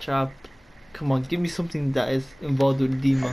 Trap. Come on, give me something that is involved with Dema.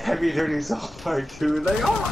Heavy duty South Park 2. Like, oh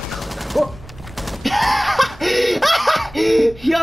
my